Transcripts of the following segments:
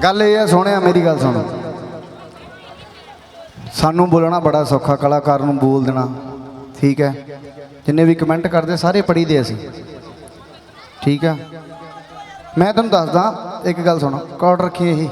ਗੱਲ ਇਹ ਆ ਸੋਹਣਿਆ ਮੇਰੀ ਗੱਲ ਸੁਣ। ਸਾਨੂੰ ਬੋਲਣਾ ਬੜਾ ਸੌਖਾ, ਕਲਾਕਾਰ ਨੂੰ ਬੋਲ ਦੇਣਾ। ਠੀਕ ਹੈ? ਜਿੰਨੇ ਵੀ ਕਮੈਂਟ ਕਰਦੇ, ਸਾਰੇ ਪੜ੍ਹੀ ਦੇ ਅਸੀਂ। ਠੀਕ ਆ ਮੈਂ ਤੁਹਾਨੂੰ ਦੱਸਦਾ, ਇੱਕ ਗੱਲ ਸੁਣ, ਕਾਰਡ ਰੱਖੀ ਇਹ।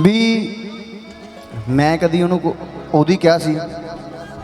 ਵੀ ਮੈਂ ਕਦੀ ਉਹਨੂੰ ਉਹਦੀ ਕਿਹਾ ਸੀ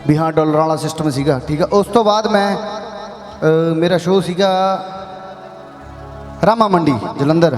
ਵੀ ਹਾਂ, ਡਾਲਰਾਂ ਵਾਲਾ ਸਿਸਟਮ ਸੀਗਾ, ਠੀਕ ਆ ਉਸ ਤੋਂ ਬਾਅਦ ਮੈਂ ਮੇਰਾ ਸ਼ੋਅ ਸੀਗਾ ਰਾਮਾ ਮੰਡੀ, ਜਲੰਧਰ।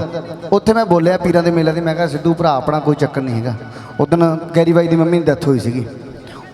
ਉੱਥੇ ਮੈਂ ਬੋਲਿਆ ਪੀਰਾਂ ਦੇ ਮੇਲੇ ਤੇ, ਮੈਂ ਕਿਹਾ ਸਿੱਧੂ ਭਰਾ, ਆਪਣਾ ਕੋਈ ਚੱਕਰ ਨਹੀਂ ਹੈਗਾ। ਉਦੋਂ ਗੈਰੀ ਬਾਈ ਦੀ ਮੰਮੀ ਦੀ ਡੈਥ ਹੋਈ ਸੀਗੀ।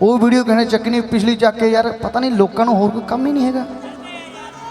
ਉਹ ਵੀਡੀਓ ਕਹਿੰਦੇ ਚੱਕਣੀ ਪਿਛਲੀ ਚੱਕ ਕੇ ਯਾਰ, ਪਤਾ ਨਹੀਂ ਲੋਕਾਂ ਨੂੰ ਹੋਰ ਕੋਈ ਕੰਮ ਹੀ ਨਹੀਂ ਹੈਗਾ।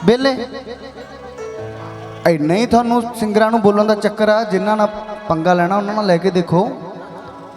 ਬੇਲੇ। ਐ ਨਹੀਂ ਤੁਹਾਨੂੰ ਸਿੰਗਰਾਂ ਨੂੰ ਬੋਲਣ ਦਾ ਚੱਕਰ ਆ, ਜਿਨ੍ਹਾਂ ਨਾਲ ਪੰਗਾ ਲੈਣਾ, ਉਹਨਾਂ ਨਾਲ ਲੈ ਕੇ ਦੇਖੋ।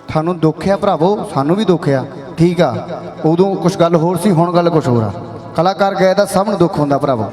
ਤੁਹਾਨੂੰ ਦੁੱਖ ਆ ਭਰਾਵੋ, ਸਾਨੂੰ ਵੀ ਦੁੱਖ ਆ ਠੀਕ ਆ, ਉਦੋਂ ਕੁਝ ਗੱਲ ਹੋਰ ਸੀ, ਹੁਣ ਗੱਲ ਕੁਝ ਹੋਰ ਆ। ਕਲਾਕਾਰ ਗਏ ਤਾਂ ਸਭ ਨੂੰ ਦੁੱਖ ਹੁੰਦਾ ਭਰਾਵੋ।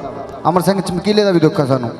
ਅਮਰ ਸਿੰਘ ਚਮਕੀਲੇ ਦਾ ਵੀ ਦੁੱਖ ਆ ਸਾਨੂੰ।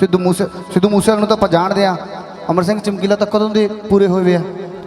ਸਿੱਧੂ ਮੂਸੇ ਸਿੱਧੂ ਮੂਸੇ ਵਾਲੇ ਨੂੰ ਤਾਂ ਆਪਾਂ ਜਾਣਦੇ ਆ ਅਮਰ ਸਿੰਘ ਚਮਕੀਲਾ ਤਾਂ ਕਦੋਂ ਦੇ ਪੂਰੇ ਹੋਏ ਵੇ ਆ।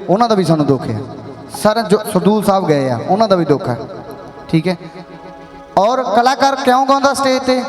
ਉਹਨਾਂ ਦਾ ਵੀ ਸਾਨੂੰ ਦੁੱਖ ਹੈ। ਸਾਰੇ ਜੋ ਸਰਦੂਲ ਸਾਹਿਬ ਗਏ ਆ, ਉਹਨਾਂ ਦਾ ਵੀ ਦੁੱਖ ਹੈ। ਠੀਕ ਹੈ? ਔਰ ਕਲਾਕਾਰ ਕਿਉਂ ਗਾਉਂਦਾ ਸਟੇਜ ਤੇ?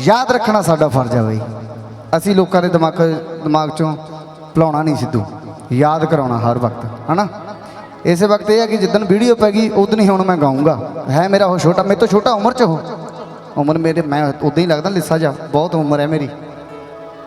ਯਾਦ ਰੱਖਣਾ ਸਾਡਾ ਫਰਜ਼ ਹੈ ਬਈ। ਅਸੀਂ ਲੋਕਾਂ ਦੇ ਦਿਮਾਗ ਦਿਮਾਗ ਚੋਂ ਭੁਲਾਉਣਾ ਨਹੀਂ ਸਿੱਧੂ। ਯਾਦ ਕਰਾਉਣਾ ਹਰ ਵਕਤ, ਹਨਾ? ਇਸੇ ਵਕਤ ਇਹ ਹੈ ਕਿ ਜਿੱਦਣ ਵੀਡੀਓ ਪੈ ਗਈ ਉਦੋਂ ਹੀ ਹੁਣ ਮੈਂ ਗਾਉਂਗਾ ਹੈ ਮੇਰਾ ਉਹ ਛੋਟਾ, ਮੇਰੇ ਤੋਂ ਛੋਟਾ ਉਮਰ ਚ ਉਹ। ਉਮਰ ਮੇਰੇ, ਮੈਂ ਉਦਾਂ ਹੀ ਲੱਗਦਾ, ਲਿੱਸਾ ਜਾ। ਬਹੁਤ ਉਮਰ ਹੈ ਮੇਰੀ।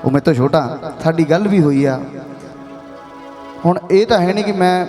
ਉਹ ਮੇਰੇ ਤੋਂ ਛੋਟਾ, ਸਾਡੀ ਗੱਲ ਵੀ ਹੋਈ ਆ। ਹੁਣ ਇਹ ਤਾਂ ਹੈ ਨਹੀਂ ਕਿ ਮੈਂ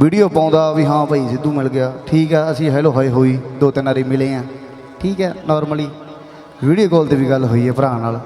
ਵੀਡੀਓ ਪਾਉਂਦਾ ਵੀ ਹਾਂ ਭਾਈ ਸਿੱਧੂ ਮਿਲ ਗਿਆ। ਠੀਕ ਆ, ਅਸੀਂ ਹੈਲੋ ਹਾਏ ਹੋਈ, ਦੋ ਤਿੰਨ ਵਾਰੀ ਮਿਲੇ ਆ। ਠੀਕ ਹੈ ਨਾਰਮਲੀ ਵੀਡੀਓ ਕਾਲ ਤੇ ਵੀ ਗੱਲ ਹੋਈ ਹੈ ਭਰਾ ਨਾਲ।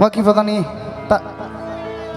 ਬਾਕੀ ਪਤਾ ਨਹੀਂ ਤਾਂ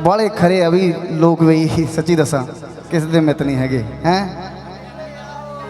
ਬਾਲੇ ਖਰੇ ਆ ਵੀ ਲੋਕ ਵੀ ਸੱਚੀ ਦੱਸਾਂ, ਕਿਸੇ ਦੇ ਮਿੱਤ ਨਹੀਂ ਹੈਗੇ, ਹੈ?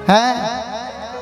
ਹੈ?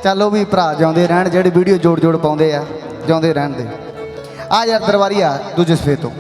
ਚਲੋ ਵੀ ਭਰਾ ਜਾਉਂਦੇ ਰਹਿਣ, ਜਿਹੜੇ ਵੀਡੀਓ ਜੋੜ ਜੋੜ ਪਾਉਂਦੇ ਆ ਜਾਂਦੇ ਰਹਿਣ ਦੇ। ਆ ਯਾਰ ਦਰਬਾਰੀ ਆ ਦੂਜੇ ਸਫੇ ਤੋਂ ਹੋ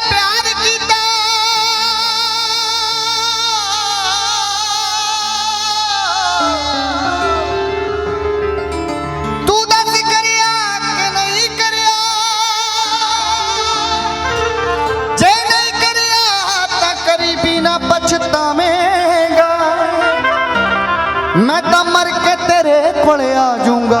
ਕੋਲ ਆ ਜਾਊਂਗਾ।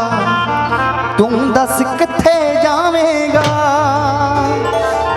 ਤੂੰ ਦੱਸ ਕਿੱਥੇ ਜਾਵੇਂਗਾ?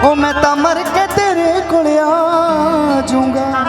ਉਹ ਮੈਂ ਤਾਂ ਮਰ ਕੇ ਤੇਰੇ ਕੋਲ ਆ ਜਾਊਂਗਾ।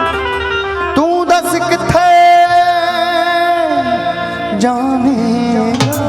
ਤੂੰ ਦੱਸ ਕਿੱਥੇ ਜਾਵੇਂਗਾ?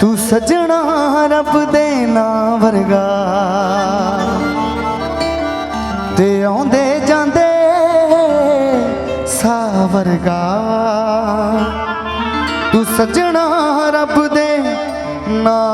ਤੂੰ ਸਜਣਾ ਰੱਬ ਦੇ ਨਾਂ ਵਰਗਾ। ਤੇ ਆਉਂਦੇ ਵਰਗਾ। ਤੂੰ ਸਜਣਾ ਰੱਬ ਦੇ ਨਾਂ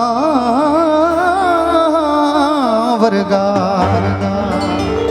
ਵਰਗਾ।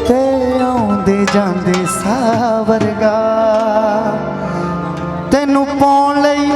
ਤੇ ਆਉਂਦੇ ਜਾਂਦੇ ਸਾਵਰਗਾ ਤੈਨੂੰ ਪਾਉਣ ਲਈ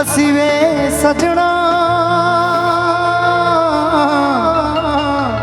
ਅਸੀਂ ਵੇ ਸਜਣਾ।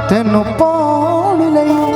ਤੈਨੂੰ ਪਾਉਣ ਲਈ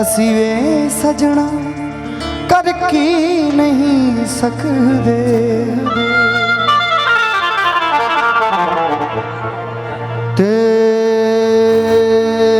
ਅਸੀਂ ਵੇ ਸਜਣਾ। ਕੀ ਨਹੀਂ ਸਕਦੇ?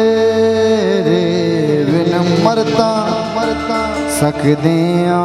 ਤੇਰੇ ਬਿਨ ਮਰਤਾ ਮਰਤਾ ਸਕਦੇ ਆ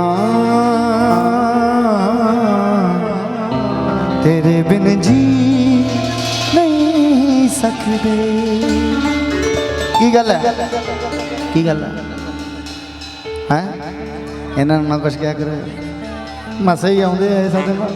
ਤੇਰੇ ਬਿਨ ਜੀ ਨਹੀਂ ਸਕਦੇ। ਕੀ ਗੱਲ ਹੈ? ਕੀ ਗੱਲ ਹੈ? ਹੈ? ਇਹਨਾਂ ਨੂੰ ਨਾ ਕੁਛ ਕਿਹਾ ਕਰੋ। ਮਸੇ ਹੀ ਆਉਂਦੇ ਆ ਸਾਡੇ ਨਾਲ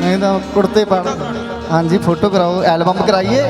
ਨਹੀਂ ਤਾਂ ਕੁੜਤੇ ਪਾ ਹਾਂਜੀ ਫੋਟੋ ਕਰਾਓ ਐਲਬਮ ਕਰਾਈਏ।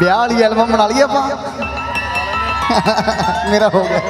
ਵਿਆਹ ਵਾਲੀ ਐਲਬਮ ਬਣਾ ਲਈਏ ਆਪਾਂ। ਮੇਰਾ ਹੋ ਗਿਆ।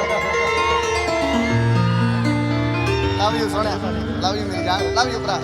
ਲਵ ਯੂ ਸੋਹਣਿਆ। ਲਵ ਯੂ ਮੇਰੀ ਜਾਨ। ਲਵ ਯੂ ਭਰਾ।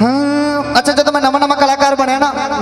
ਹਾਂ, ਅੱਛਾ, ਜਦੋਂ ਮੈਂ ਨਵਾਂ ਨਵਾਂ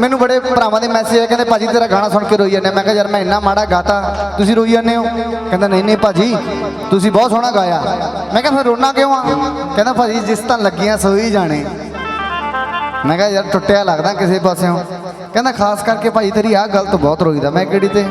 ਮੈਨੂੰ ਬੜੇ ਭਰਾਵਾਂ ਦੇ ਮੈਸੇਜ ਆਏ, ਕਹਿੰਦੇ, ਭਾਜੀ, ਤੇਰਾ ਗਾਣਾ ਸੁਣ ਕੇ ਰੋਈ ਜਾਂਦੇ ਮੈਂ ਕਿਹਾ, ਯਾਰ, ਮੈਂ ਇੰਨਾ ਮਾੜਾ ਗਾਤਾ, ਤੁਸੀਂ ਰੋਈ ਜਾਂਦੇ ਹੋ? ਕਹਿੰਦਾ, ਨਹੀਂ ਨਹੀਂ ਭਾਜੀ, ਤੁਸੀਂ ਬਹੁਤ ਸੋਹਣਾ ਗਾਇਆ। ਮੈਂ ਕਿਹਾ, ਫਿਰ ਰੋਣਾ ਕਿਉਂ ਆ? ਕਹਿੰਦਾ, ਭਾਜੀ, ਜਿਸ ਤਾਂ ਲੱਗੀਆਂ, ਸੋਈ ਜਾਣੇ। ਮੈਂ ਕਿਹਾ, ਯਾਰ, ਟੁੱਟਿਆ ਲੱਗਦਾ ਕਿਸੇ ਪਾਸਿਓਂ। ਕਹਿੰਦਾ, ਖਾਸ ਕਰਕੇ ਭਾਈ ਤੇਰੀ ਆਹ ਗਲਤ ਬਹੁਤ ਰੋਈਦਾ ਮੈਂ ਕਿਹੜੀ ਤੇ?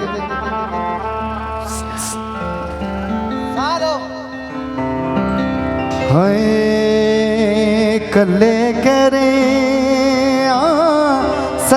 ਹਾਏ ਕੱਲੇ ਕਰੇ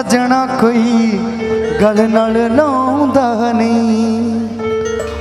ਸਜਣਾ ਕੋਈ ਗਲ ਨਾਲ ਲਾਉਂਦਾ ਨਹੀਂ।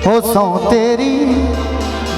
ਹੋ ਸੌ ਤੇਰੀ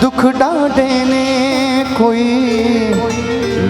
ਦੁੱਖ ਡਾਢੇ ਨੇ ਕੋਈ,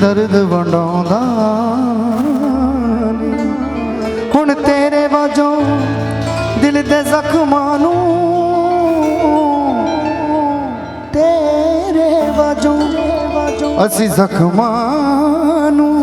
ਦਰਦ ਵੰਡਾਉਂਦਾ ਹੁਣ ਤੇਰੇ ਵਾਜੋਂ ਦਿਲ ਦੇ ਜ਼ਖਮਾਂ ਨੂੰ, ਤੇਰੇ ਵਾਜੋਂ ਅਸੀਂ ਜ਼ਖਮਾਂ ਨੂੰ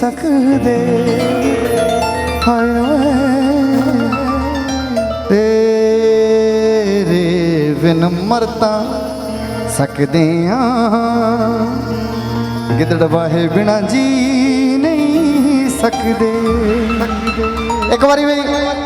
ਸਕਦੇ? ਹਾਏ ਤੇਰੇ ਬਿਨ ਮਰਤਾ ਸਕਦੇ ਆ ਗਿੱਦੜ ਵਾਹੇ ਬਿਨਾ ਜੀ ਨਹੀਂ ਸਕਦੇ। ਇੱਕ ਵਾਰੀ ਵੀ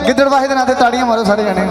ਗਿੱਦੜ ਵਾਹੇ ਦੇ ਨਾਂ ਤੇ ਤਾੜੀਆਂ ਮਾਰੋ ਸਾਰੇ ਜਣੇ।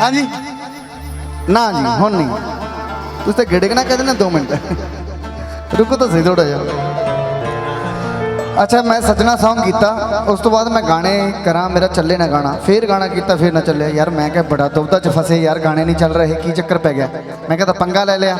ਹਾਂਜੀ। ਨਾ ਜੀ, ਹੁਣ ਨਹੀਂ। ਤੁਸੀਂ ਤਾਂ ਗੇੜੇ ਨਾ ਕਹਿੰਦੇ ਨਾ 2 ਮਿੰਟ। ਰੁਕੋ ਤਾਂ ਸਹੀ ਥੋੜਾ ਜਿਹਾ। ਅੱਛਾ, ਮੈਂ ਸੱਜਣਾ Song ਕੀਤਾ। ਉਸ ਤੋਂ ਬਾਅਦ ਮੈਂ ਗਾਣੇ ਕਰਾਂ, ਮੇਰਾ ਚੱਲੇ ਨਾ ਗਾਣਾ। ਫੇਰ ਗਾਣਾ ਕੀਤਾ, ਫੇਰ ਨਾ ਚੱਲਿਆ। ਯਾਰ, ਮੈਂ ਕਿਹਾ ਬੜਾ ਦੁਬਦਾ ਚ ਫਸੇ। ਯਾਰ, ਗਾਣੇ ਨਹੀਂ ਚੱਲ ਰਹੇ, ਕੀ ਚੱਕਰ ਪੈ ਗਿਆ? ਮੈਂ ਕਿਹਾ ਤਾਂ ਪੰਗਾ ਲੈ ਲਿਆ।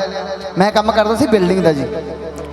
ਮੈਂ ਕੰਮ ਕਰਦਾ ਸੀ ਬਿਲਡਿੰਗ ਦਾ ਜੀ।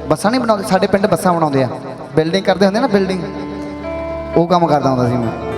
ਬੱਸਾਂ ਨਹੀਂ ਬਣਾਉਂਦੇ, ਸਾਡੇ ਪਿੰਡ ਬੱਸਾਂ ਬਣਾਉਂਦੇ ਆ। ਬਿਲਡਿੰਗ ਕਰਦੇ ਹੁੰਦੇ ਨਾ, ਬਿਲਡਿੰਗ। ਉਹ ਕੰਮ ਕਰਦਾ ਹੁੰਦਾ ਸੀ ਮੈਂ।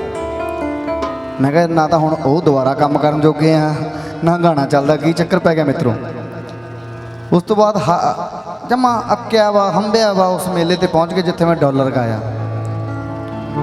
ਮੈਂ ਕਿਹਾ, ਨਾ ਤਾਂ ਹੁਣ ਉਹ ਦੁਬਾਰਾ ਕੰਮ ਕਰਨ ਜੋਗੇ ਆ, ਨਾ ਗਾਣਾ ਚੱਲਦਾ, ਕੀ ਚੱਕਰ ਪੈ ਗਿਆ ਮਿੱਤਰੋ? ਉਸ ਤੋਂ ਬਾਅਦ ਜਮਾ ਅੱਕਿਆ ਵਾ, ਹੰਬਿਆ ਵਾ ਉਸ ਮੇਲੇ ਤੇ ਪਹੁੰਚ ਕੇ ਜਿੱਥੇ ਮੈਂ ਡਾਲਰ ਗਾਇਆ।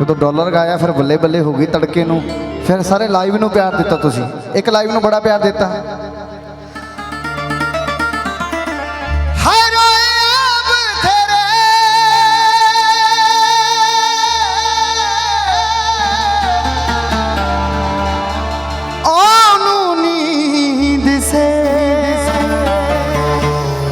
ਜਦੋਂ ਡਾਲਰ ਗਾਇਆ, ਫਿਰ ਬੱਲੇ ਬੱਲੇ ਹੋ ਗਈ ਤੜਕੇ ਨੂੰ, ਫਿਰ ਸਾਰੇ ਲਾਈਵ ਨੂੰ ਪਿਆਰ ਦਿੱਤਾ ਤੁਸੀਂ। ਇੱਕ ਲਾਈਵ ਨੂੰ ਬੜਾ ਪਿਆਰ ਦਿੱਤਾ।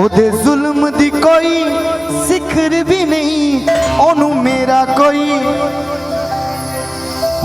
ਉਹਦੇ ਜ਼ੁਲਮ ਦੀ ਕੋਈ ਸਿਖਰ ਵੀ ਨਹੀਂ, ਉਹਨੂੰ ਮੇਰਾ ਕੋਈ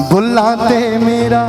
ਬੁੱਲਾਂ ਤੇ ਮੇਰਾ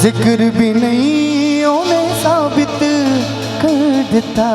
ਜ਼ਿਕਰ ਵੀ ਨਹੀਂ, ਉਹਨੇ ਸਾਬਿਤ ਕਰ ਦਿੱਤਾ।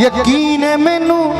ਯਕੀਨ ਹੈ ਮੈਨੂੰ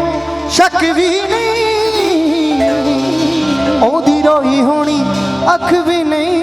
ਸ਼ੱਕ ਵੀ ਨਹੀਂ, ਉਹਦੀ ਰੋਈ ਹੋਣੀ ਅੱਖ ਵੀ ਨਹੀਂ।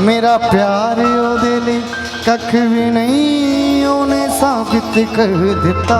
ਮੇਰਾ ਪਿਆਰ ਉਹਦੇ ਲਈ ਕੱਖ ਵੀ ਨਹੀਂ, ਉਹਨੇ ਸਾਬਿਤ ਕਰ ਦਿੱਤਾ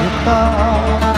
ਦਿੱਤਾ